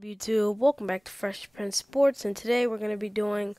YouTube? Welcome back to Fresh Prince Sports and today we're going to be doing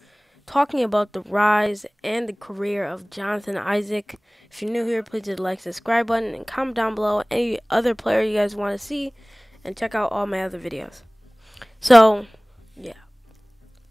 talking about the rise and the career of Jonathan Isaac. If you're new here, please hit the like subscribe button and comment down below any other player you guys want to see and check out all my other videos. So, yeah.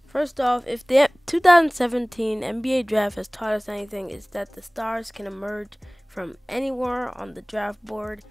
First off, if the 2017 NBA draft has taught us anything, it's that the stars can emerge from anywhere on the draft board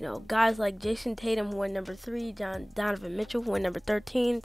you know, guys like Jayson Tatum, who went number three, John Donovan Mitchell, who went number 13th,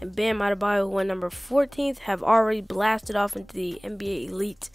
and Bam Adebayo, who went number 14th, have already blasted off into the NBA elite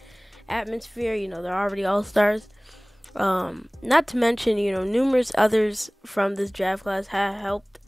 atmosphere. You know, they're already all stars. Um, not to mention, you know, numerous others from this draft class have helped,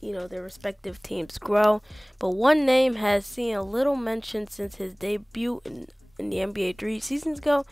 you know, their respective teams grow. But one name has seen a little mention since his debut in, in the NBA three seasons ago.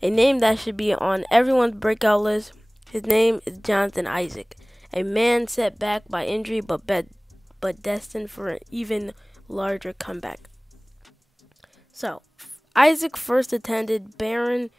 A name that should be on everyone's breakout list his name is Jonathan Isaac, a man set back by injury but but destined for an even larger comeback. So, Isaac first attended Barron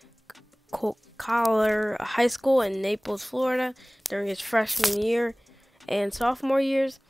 Collier High School in Naples, Florida during his freshman year and sophomore years.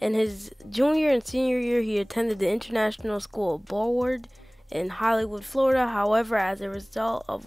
In his junior and senior year, he attended the International School of Broward in Hollywood, Florida. However, as a result of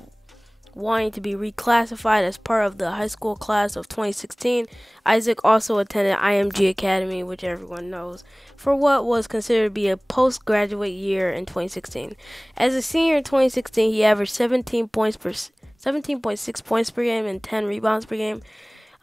wanting to be reclassified as part of the high school class of 2016, Isaac also attended IMG Academy, which everyone knows, for what was considered to be a postgraduate year in 2016. As a senior in 2016, he averaged 17 points per 17.6 points per game and 10 rebounds per game,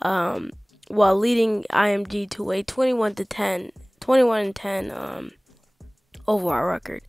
um, while leading IMG to a 21 to 10, 21 and 10 um, overall record.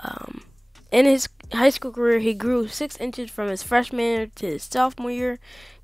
Um, in his high school career, he grew six inches from his freshman year to his sophomore year,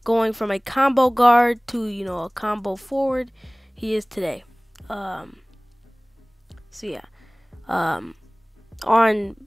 going from a combo guard to you know a combo forward. He is today. Um, so yeah, um, on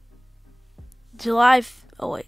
July. oh wait.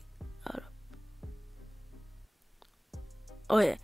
Oh yeah.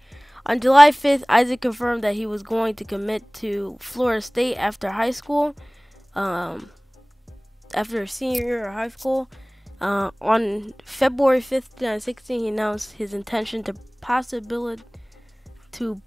On July 5th, Isaac confirmed that he was going to commit to Florida State after high school. Um, after senior year of high school. Uh, on February 5th, 2016, he announced his intention to possibility to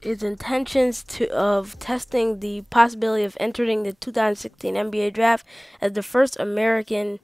his intentions to of testing the possibility of entering the 2016 NBA draft as the first American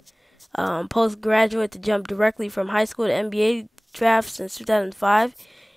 um, postgraduate to jump directly from high school to NBA draft since 2005.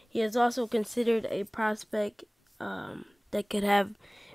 He is also considered a prospect um, that could have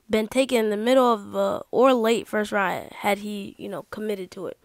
been taken in the middle of uh, or late first round had he, you know, committed to it.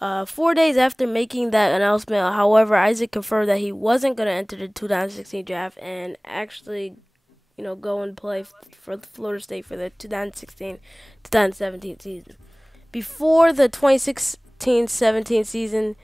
Uh, four days after making that announcement, however, Isaac confirmed that he wasn't going to enter the 2016 draft and actually, you know, go and play for Florida State for the 2016-2017 season. Before the 2016-17 season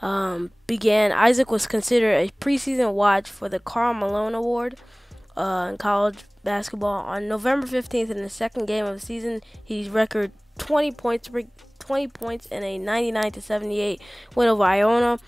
um, began, Isaac was considered a preseason watch for the Karl Malone Award uh, in college basketball. On November 15th, in the second game of the season, he record 20 points, 20 points in a 99 to 78 win over Iona.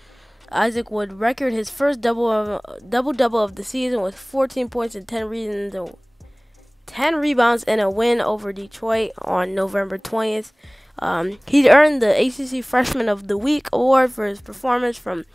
Isaac would record his first double double double of the season with 14 points and 10 rebounds, 10 rebounds in a win over Detroit on November 20th. Um, he earned the ACC Freshman of the Week award for his performance from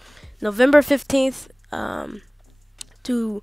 November 15th um, to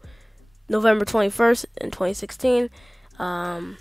November 21st in 2016. Um,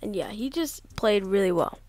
and yeah, he just played really well.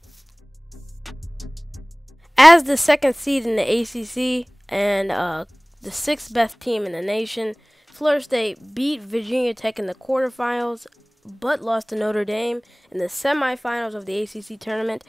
As the second seed in the ACC and uh, the sixth best team in the nation, Florida State beat Virginia Tech in the quarterfinals, but lost to Notre Dame in the semifinals of the ACC tournament.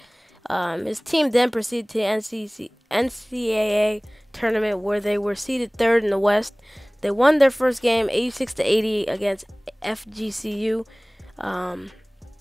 Um, his team then proceeded to the NCC, NCAA tournament, where they were seeded third in the West. They won their first game 86 to 80 against FGCU um,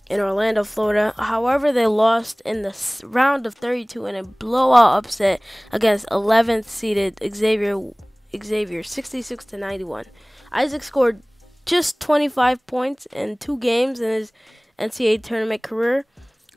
in Orlando, Florida. However, they lost in the round of 32 in a blowout upset against 11th seeded Xavier Xavier 66 to 91. Isaac scored just 25 points in two games in his NCAA tournament career.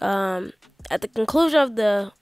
Um, at the conclusion of the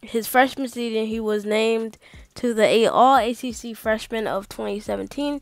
his freshman season, he was named to the All ACC Freshman of 2017.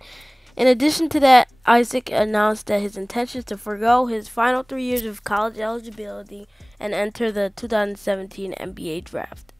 In addition to that, Isaac announced that his intention is to forego his final three years of college eligibility and enter the 2017 NBA Draft,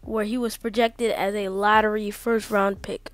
where he was projected as a lottery first round pick.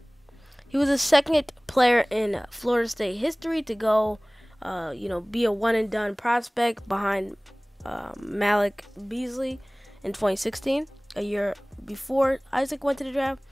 He was the second player in Florida State history to go uh, you know, be a one and done prospect behind uh, Malik Beasley in 2016, a year before Isaac went to the draft.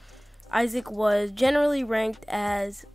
Isaac was generally ranked as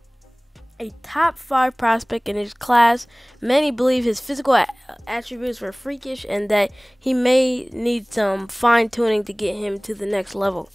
a top five prospect in his class. Many believe his physical attributes were freakish and that he may need some fine tuning to get him to the next level.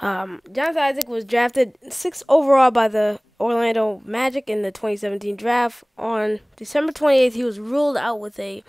Um, Jonathan Isaac was drafted sixth overall by the Orlando Magic in the 2017 draft. On December 28th, he was ruled out with a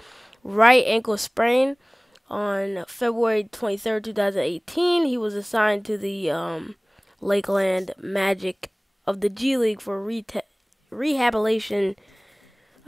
right ankle sprain. On February 23rd, 2018, he was assigned to the um, Lakeland Magic of the G League for reta- rehabilitation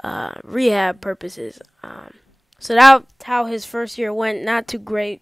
uh, rehab purposes. Um, so that's how his first year went. Not too great.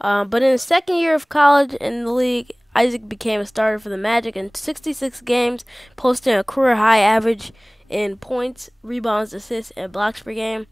Uh, but in his second year of college in the league, Isaac became a starter for the Magic in 66 games, posting a career high average in points, rebounds, assists, and blocks per game.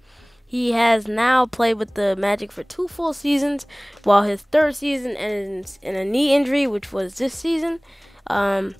He has now played with the Magic for two full seasons, while his third season ends in a knee injury, which was this season. Um,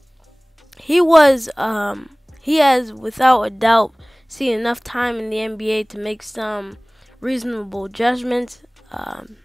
he was, um, he has without a doubt seen enough time in the NBA to make some reasonable judgments. Um,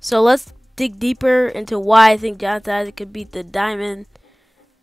so let's dig deeper into why I think Jonathan Isaac could beat the Diamond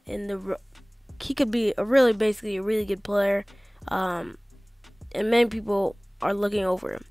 in the. He could be a really, basically, a really good player, um, and many people are looking over him,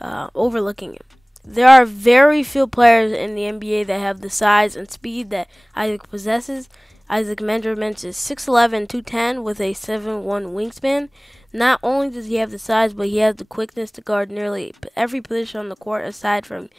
uh, overlooking him. There are very few players in the NBA that have the size and speed that Isaac possesses. Isaac measurements is 6'11", 210 with a 7'1 wingspan. Not only does he have the size, but he has the quickness to guard nearly every position on the court aside from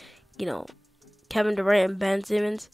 you know, Kevin Durant and Ben Simmons.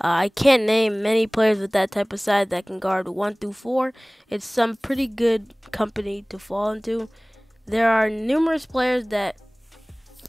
Uh, I can't name many players with that type of size that can guard one through four. It's some pretty good company to fall into. There are numerous players that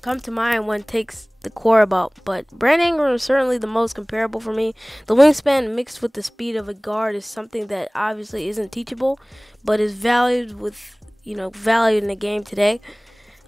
come to mind when takes the core about, but Brandon Ingram is certainly the most comparable for me. The wingspan mixed with the speed of a guard is something that obviously isn't teachable, but is valued with you know valued in the game today.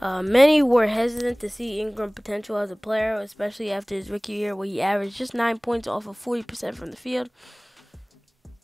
Uh, many were hesitant to see Ingram potential as a player, especially after his rookie year where he averaged just 9 points off of 40% from the field.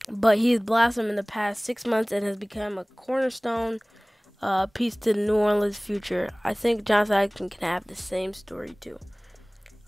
But he has blossomed in the past six months and has become a cornerstone uh, piece to New Orleans' future. I think Jonathan Isaac can have the same story too.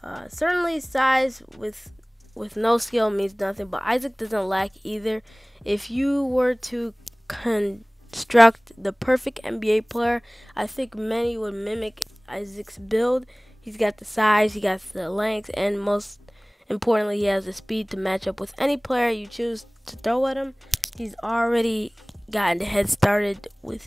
Uh, certainly, size with with no skill means nothing, but Isaac doesn't lack either. If you were to construct the perfect NBA player, I think many would mimic Isaac's build. He's got the size, he got the length, and most importantly, he has the speed to match up with any player you choose to throw at him. He's already gotten the head started with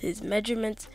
his measurements.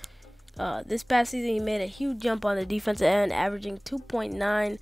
Uh, this past season, he made a huge jump on the defensive end, averaging 2.9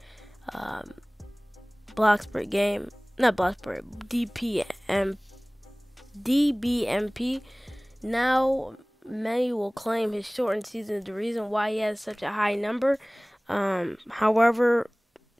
um, blocks per game. Not blocks per DPM, DBMP now, many will claim his shortened season is the reason why he has such a high number. Um, however,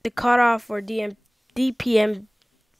the cutoff for DM, DPM,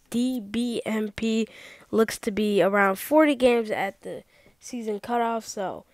DBMP looks to be around 40 games at the season cutoff. So,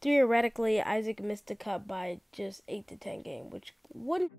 theoretically, Isaac missed the cut by just 8 to 10 games, which wouldn't.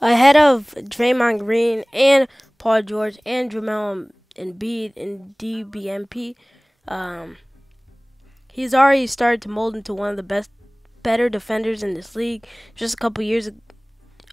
Ahead of Draymond Green and Paul George and Joel Embiid in DBMP. Um, he's already started to mold into one of the best, better defenders in this league. Just a couple years,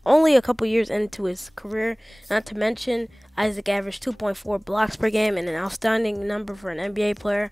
only a couple years into his career. Not to mention, Isaac averaged 2.4 blocks per game and an outstanding number for an NBA player.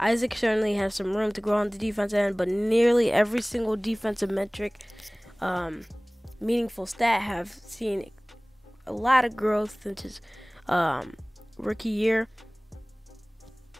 Isaac certainly has some room to grow on the defense end, but nearly every single defensive metric, um, meaningful stat, have seen a lot of growth since his um, rookie year.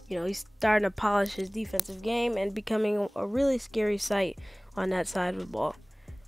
You know, he's starting to polish his defensive game and becoming a really scary sight on that side of the ball.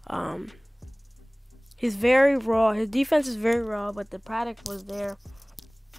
Um, he's very raw. His defense is very raw, but the product was there.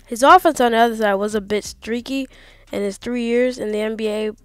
His offense on the other side was a bit streaky. In his three years in the NBA,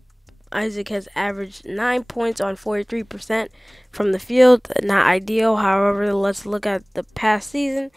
Isaac has averaged nine points on 43% from the field. Not ideal. However, let's look at the past season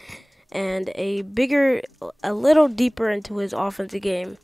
and a bigger, a little deeper into his offensive game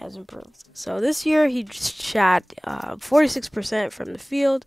has improved. So this year he shot uh, 46% from the field,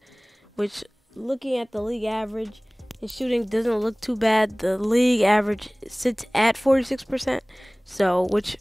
which looking at the league average, his shooting doesn't look too bad. The league average sits at 46%, so which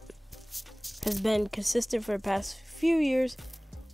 has been consistent for the past few years.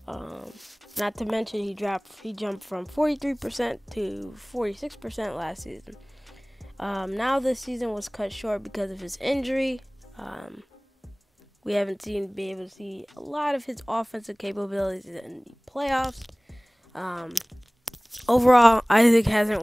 Um, not to mention he dropped he jumped from 43% to 46% last season. Um, now this season was cut short because of his injury. Um, we haven't seen be able to see a lot of his offensive capabilities in the playoffs. Um, overall, Isaac hasn't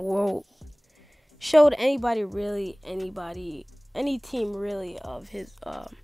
showed anybody really anybody any team really of his um,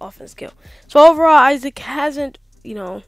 offense skill. So overall, Isaac hasn't you know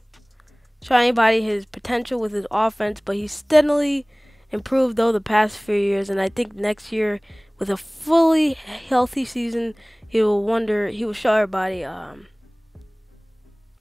shown anybody his potential with his offense, but he's steadily improved though the past few years, and I think next year with a fully healthy season, he will wonder he will show everybody um,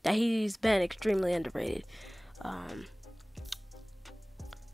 that he's been extremely underrated. Um,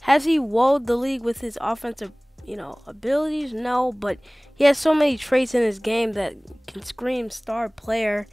has he wowed the league with his offensive, you know, abilities? No, but he has so many traits in his game that can scream star player.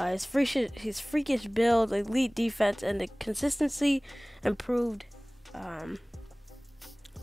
Uh, his freakish, his freakish build, elite defense, and the consistency improved um,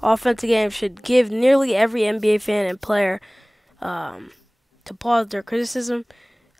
offensive game should give nearly every NBA fan and player um, to pause their criticism.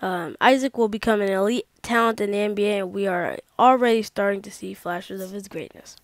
Um, Isaac will become an elite talent in the NBA, and we are already starting to see flashes of his greatness.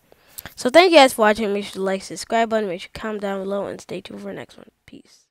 So thank you guys for watching. Make sure to like, subscribe button, make sure to comment down below, and stay tuned for the next one. Peace.